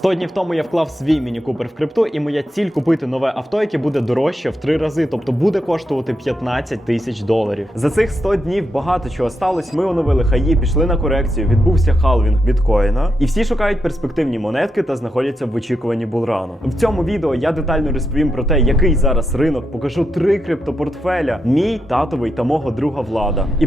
100 днів тому я вклав свій міні-купер в крипту, і моя ціль купити нове авто, яке буде дорожче в три рази, тобто буде коштувати 15 тисяч доларів. За цих 100 днів багато чого сталося. Ми оновили хаї, пішли на корекцію, відбувся халвінг біткоїна, і всі шукають перспективні монетки та знаходяться в очікуванні булрану. В цьому відео я детально розповім про те, який зараз ринок, покажу три криптопортфеля: мій, татовий та мого друга влада. І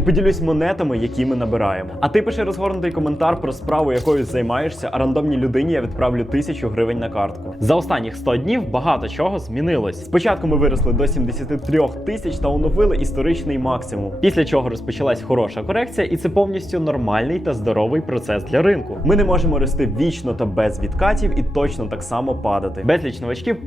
поділюсь монетами, які ми набираємо. А ти пиши розгорнутий коментар про справу, якою займаєшся, а рандомній людині я відправлю тисячу гривень на картку. За останніх 100 днів багато чого змінилось. Спочатку ми виросли до 73 тисяч та оновили історичний максимум. Після чого розпочалась хороша корекція, і це повністю нормальний та здоровий процес для ринку. Ми не можемо рости вічно та без відкатів і точно так само падати. Безліч новачків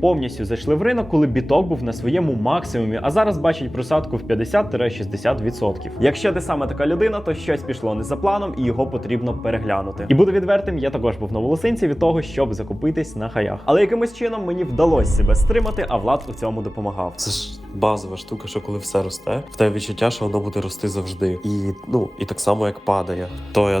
повністю зайшли в ринок, коли біток був на своєму максимумі, а зараз бачать просадку в 50-60%. Якщо ти саме така людина, то щось пішло не за планом і його потрібно переглянути. І буду відвертим, я також був на волосинці від того, щоб закупитись на хаях. Але якимось чином мені вдалося себе стримати, а влад у цьому допомагав. Це ж базова штука, що коли все росте, в тебе відчуття, що воно буде рости завжди. І ну і так само як падає. То я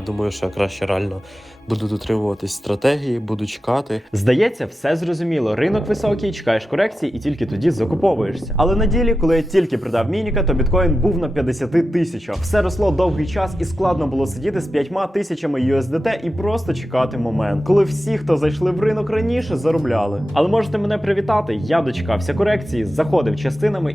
думаю, що я краще реально буду дотримуватись стратегії, буду чекати. Здається, все зрозуміло. Ринок високий, чекаєш корекції і тільки тоді закуповуєшся. Але на ділі, коли я тільки продав мініка, то біткоін був на 50 тисячах. Все росло довгий час і складно було сидіти з 5 тисячами USDT і просто чекати момент, коли всі, хто зайшли в ринок раніше, заробляли. Але можете мене привітати. Я дочекався корекції, заходив частинами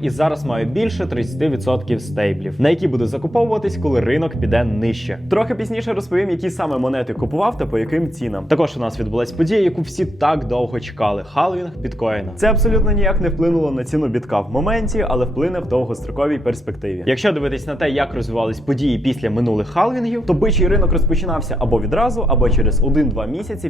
і зараз маю більше 30% стейблів, на які буду закуповуватись, коли ринок піде нижче. Трохи пізніше розповім, які саме монети купував та по яким цінам. Також у нас відбулась подія, яку всі так довго чекали: халвінг біткоїна. Це абсолютно ніяк не вплинуло на ціну бітка в моменті, але вплине в довгостроковій перспективі. Якщо дивитись на те, як розвивались події після минулих халвінгів, то бичий ринок розпочинався або відразу, або через 1-2 місяці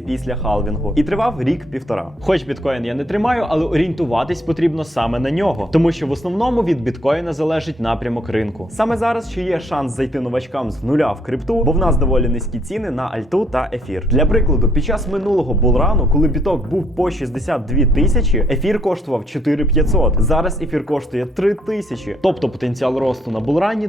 після халвінгу і тривав рік-півтора. Хоч біткоін я не тримаю, але орієнтуватись потрібно саме на нього, тому що в основному від біткоїна залежить напрямок ринку. Саме зараз ще є шанс зайти новачкам з нуля в крипту, бо в нас доволі низькі ціни на альту та ефір. Для прикладу, під час минулого булрану, коли біток був по 62 тисячі, ефір коштував 4500. Зараз ефір коштує 3 тисячі. Тобто потенціал росту на булрані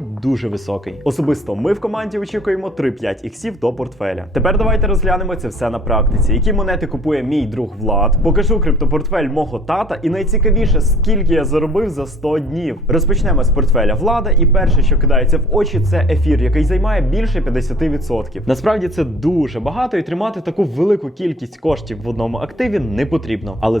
дуже високий. Особисто ми в команді очікуємо 3-5 іксів до портфеля. Тепер давайте розглянемо це все на практиці. Які монети купує мій друг Влад? Покажу криптопортфель мого тата, і найцікавіше, скільки я заробив за 100 днів. Розпочнемо з портфеля влада, і перше, що кидається в очі, це ефір, який займає більше 50%. Насправді це дуже багато, і тримати таку велику кількість коштів в одному активі не потрібно. Але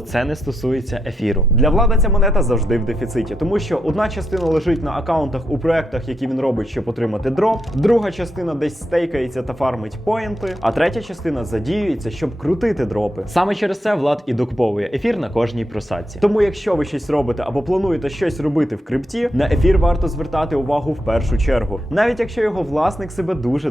це не стосується ефіру. Для влада ця монета завжди в дефіциті, тому що одна частина лежить на акаунтах у проектах, які він робить, щоб отримати дроп, друга частина десь стейкається та фармить поінти, а третя частина задіюється, щоб крутити дропи. Саме через це влад і докуповує ефір на кожній просадці. Тому, якщо ви щось робите або плануєте щось робити в крипті, на ефір варто звертати увагу в першу чергу, навіть якщо його власник себе дуже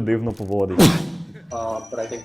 дивно поводить. Uh, but I think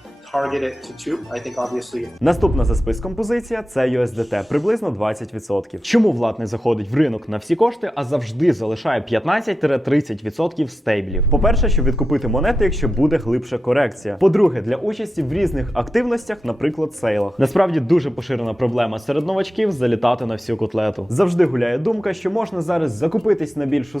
target it to two. I think obviously Наступна за списком позиція це USDT, приблизно 20%. Чому влад не заходить в ринок на всі кошти, а завжди залишає 15-30% стейблів? По-перше, щоб відкупити монети, якщо буде глибша корекція. По-друге, для участі в різних активностях, наприклад, сейлах. Насправді дуже поширена проблема серед новачків залітати на всю котлету. Завжди гуляє думка, що можна зараз закупитись на більшу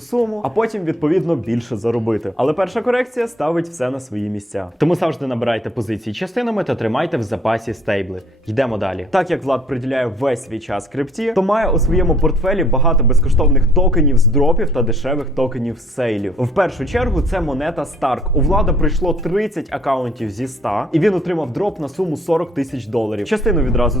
суму, а потім відповідно більше заробити. Але перша корекція ставить все на свої місця. Тому завжди набирайте позиції частинами та тримайте в запасі стейбли. Йдемо далі. Так як влад приділяє весь свій час крипті, то має у своєму портфелі багато безкоштовних токенів з дропів та дешевих токенів з сейлів. В першу чергу це монета Stark. У влада прийшло 30 акаунтів зі 100, і він отримав дроп на суму 40 тисяч доларів. Частину відразу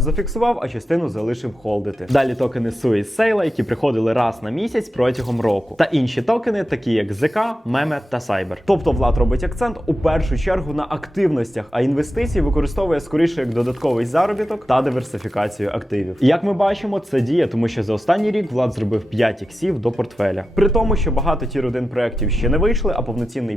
зафіксував, а частину залишив холдити. Далі токени Sui Сейла, які приходили раз на місяць протягом року, та інші токени, такі як ZK, Meme та Cyber. Тобто влад робить акцент у першу чергу на активностях, а інвестиції використовує скоріше як додатковий заробіток та диверсифікацію активів. Як ми бачимо, це діє, тому що за останній рік влад зробив 5 іксів до портфеля. При тому, що багато тір 1 проєктів ще не вийшли, а повноцінний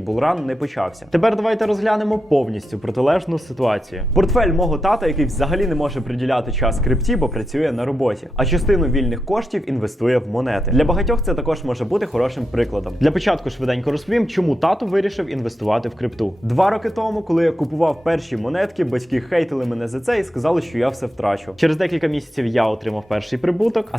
булран не почався. Тепер давайте розглянемо повністю протилежну ситуацію. Портфель мого тата, який взагалі не може приділяти час крипті, бо працює на роботі, а частину вільних коштів інвестує в монети. Для багатьох це також може бути хорошим прикладом. Для початку швиденько розповім, чому тато вирішив інвестувати в крипту. Два роки тому, коли я купував перші монетки, батьки хейтили мене за це і сказали, що я все втрачу. Через декілька місяців я отримав перший прибуток, а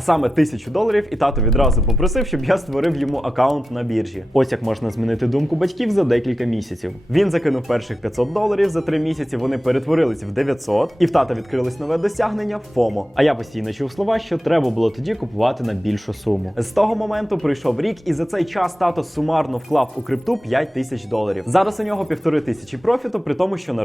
саме тисячу доларів, і тато відразу попросив, щоб я створив йому аккаунт на біржі. Ось як можна змінити думку батьків за декілька місяців. Він закинув перших 500 доларів. За три місяці вони перетворились в 900, і в тата відкрилось нове досягнення ФОМО. А я постійно чув слова, що треба було тоді купувати на більшу суму. З того моменту пройшов рік, і за цей час тато сумарно вклав у крипту 5 тисяч доларів. Зараз у нього півтори тисячі профіту, при тому, що на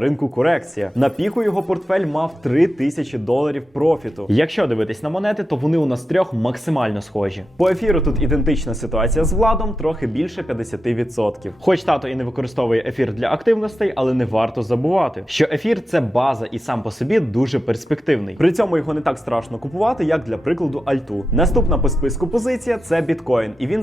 ринку корекція. На піку його портфель мав 3 тисячі доларів профіту. Якщо дивитись на монети, то вони у нас трьох максимально схожі. По ефіру тут ідентична ситуація з владом, трохи більше 50%. Хоч тато і не використовує ефір для активностей, але не варто забувати, що ефір це база і сам по собі дуже перспективний. При цьому його не так страшно купувати, як для прикладу альту. Наступна по списку позиція це біткоін, і він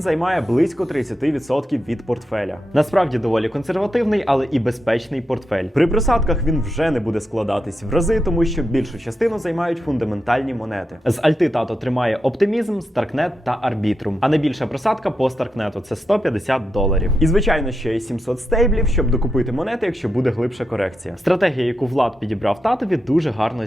займає близько 30% від портфеля. Насправді доволі консервативний, але і безпечний портфель. При просадках він вже не буде складатись в рази, тому що більшу частину займають фундаментальні монети. З альти тато тримає оптимізм, Старкнет та Арбітрум. А найбільша просадка по Старкнету це 150 доларів. І звичайно ще й 700 стейблів, щоб докупити монети, якщо буде глибша корекція. Стратегія, яку влад підібрав татові, дуже гарно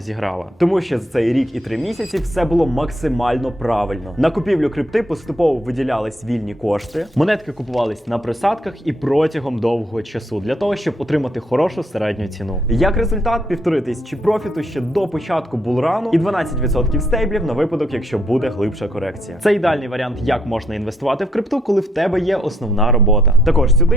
зіграла, тому що за цей рік і три місяці все було максимально правильно. На купівлю крипти поступово виділялись вільні кошти. Монетки купувались на просадках і протягом довгого часу для того, щоб отримати хорошу середню ціну. Як результат, півтори тисячі профіту ще до початку булрану і 12% стейблів на випадок, якщо буде глибша корекція. Це ідеальний варіант, як можна інвестувати в крипту, коли в тебе є основна робота. Також сюди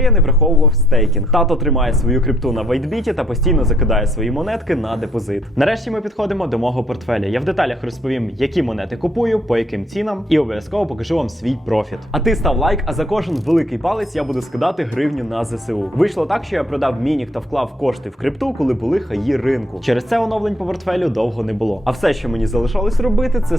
я не враховував стейкінг. Тато тримає свою крипту на вайтбіті та постійно закидає свої монетки на депозит. Нарешті ми підходимо до мого портфеля. Я в деталях розповім, які монети купую, по яким цінам, і обов'язково покажу вам свій профіт. А ти став лайк, а за кожен великий палець я буду скидати гривню на ЗСУ. Вийшло так, що я продав мінік та вклав кошти в крипту, коли були хаї ринку. Через це оновлень по портфелю довго не було. А все, що мені залишалось робити, це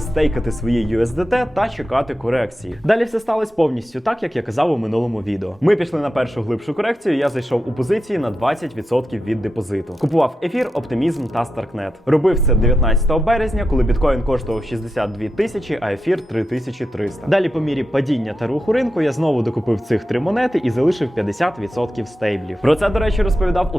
стейкати свої USDT та чекати корекції. Далі все сталося повністю так, як я казав у минулому відео. Ми пішли на першу глибшу корекцію. Я зайшов у позиції на 20% від депозиту. Купував ефір, оптимізм та Старкнет. Робив це 19 березня, коли біткоін коштував 62 тисячі, а ефір 3300. Далі, по мірі падіння та руху ринку, я знову докупив цих три монети і залишив 50% стейблів. Про це, до речі, розповідав у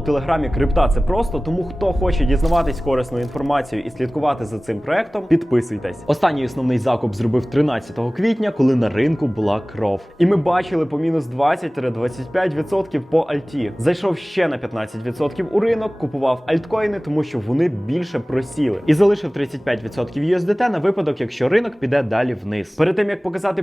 телеграмі Крипта. Це просто тому, хто хоче дізнаватись корисну інформацію і слідкувати за цим проектом, підписуйтесь. Останній основний закуп зробив 13 квітня, коли на ринку була кров. І ми бачили по мінус 20-25% по альті. Зайшов ще на 15% у ринок, купував альткоїни, тому що вони більше просіли. І залишив 35% USDT на випадок, якщо ринок піде далі вниз. Перед тим як показати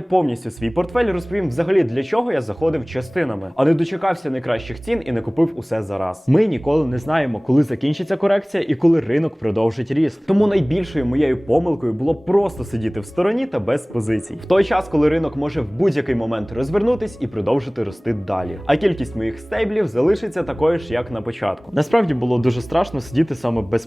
повністю свій портфель, розповім взагалі для чого я заходив частинами, а не дочекався найкращих цін і не купив усе зараз. Ми ніколи не знаємо, коли закінчиться корекція і коли ринок продовжить ріст. Тому найбільшою моєю помилкою було просто сидіти в стороні та без позицій. В той час, коли ринок може в будь-який момент розвернутись і продовжити рости далі. А кількість моїх стейблів залишиться такою ж, як на початку. Насправді було дуже страшно сидіти саме без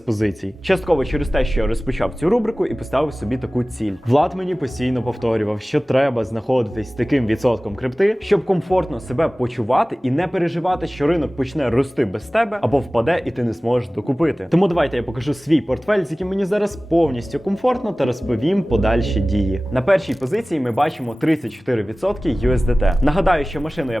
позицій. Частково через те, що я розпочав цю рубрику і поставив собі таку ціль. Влад мені постійно повторював, що треба знаходитись таким відсотком крипти, щоб комфортно себе почувати і не переживати, що ринок почне рости без тебе або впаде, і ти не зможеш докупити. Тому давайте я покажу свій портфель, з яким мені зараз повністю комфортно, та розповім подальші дії. На першій позиції ми бачимо 34% USDT. Нагадаю, що машину я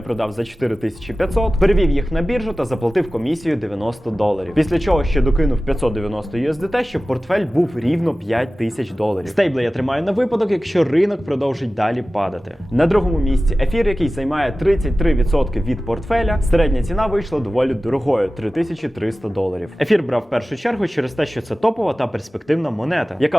продав за 4500, перевів їх на біржу та заплатив комісію 90 доларів. Після чого ще докинув 590 USDT, щоб портфель був рівно 5000 доларів. Стейбли я тримаю на випадок, якщо ринок продовжить далі падати. На другому місці ефір, який займає 33% від портфеля. Середня ціна вийшла доволі дорогою 3300 доларів. Ефір брав в першу чергу через те, що це топова та перспективна монета, яка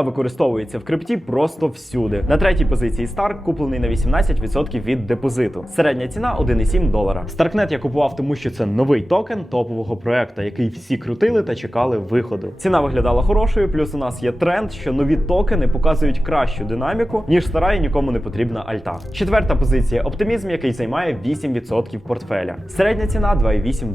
використовується в крипті просто всюди. На третій позиції Stark куплений на 18% від депозиту. Середня ціна 1,7 долара. Starknet я купував, тому що це новий токен топового проекту, який всі крутили та чекали виходу. Ціна виглядала хорошою, плюс у нас є тренд, що нові токени показують кращу динаміку, ніж стара і нікому не потрібна альта. Четверта позиція оптимізм, який займає 8% портфеля. Середня ціна 2,8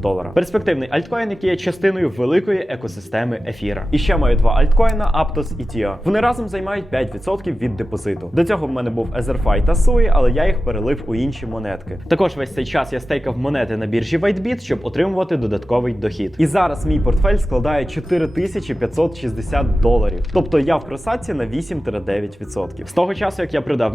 долара. Перспективний альткоін, який є частиною великої екосистеми ефіра. І ще маю два альткоїна Aptos і TIA. Вони разом займають 5% від депозиту. До цього в мене був Etherfi та SUI, але я їх перелив у інші монетки. Також весь цей час я стейкав монети на біржі WhiteBit, щоб отримувати додатковий дохід. І зараз мій портфель складає 4560 доларів. Тобто я в просадці на 8-9%. З того часу, як я продав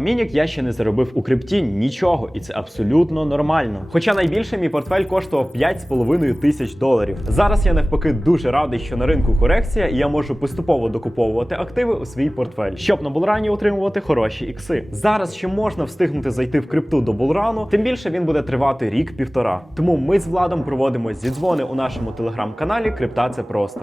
мінік, я ще не заробив у крипті нічого, і це абсолютно нормально. Хоча найбільше мій портфель коштував 5,5 тисяч доларів. Зараз я навпаки навпаки дуже радий, що на ринку корекція, і я можу поступово докуповувати активи у свій портфель, щоб на булрані отримувати хороші ікси. Зараз ще можна встигнути зайти в крипту до булрану, тим більше він буде тривати рік-півтора. Тому ми з владом проводимо зідзвони у нашому телеграм-каналі Крипта це просто,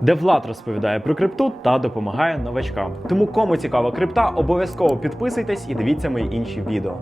де влад розповідає про крипту та допомагає новачкам. Тому кому цікава крипта, обов'язково підписуйтесь і дивіться мої інші відео.